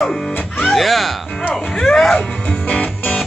Yeah. Oh, yeah.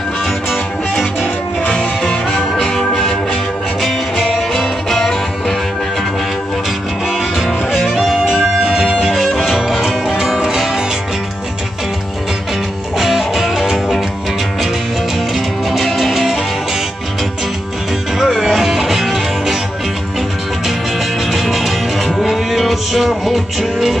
Przepraszam uczył,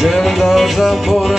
że na zaporę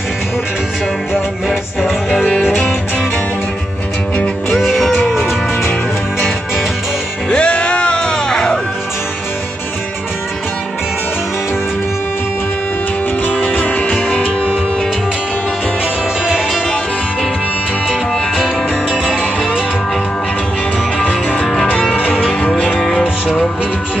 życie,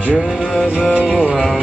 gdzie zawołał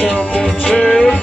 się tym czym,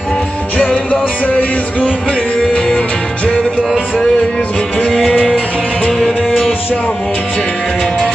dzień w nocy i zgubiłem Dzień w nocy i zgubiłem, nie osiągnął cię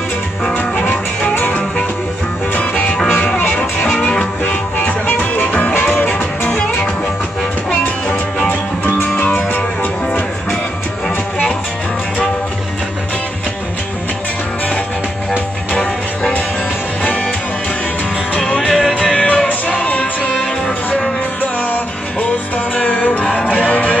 Hey, hey.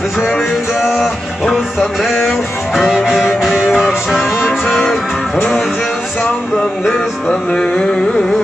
czy, że mi da ustanę Kiedy miłość się uczy, ludzie są do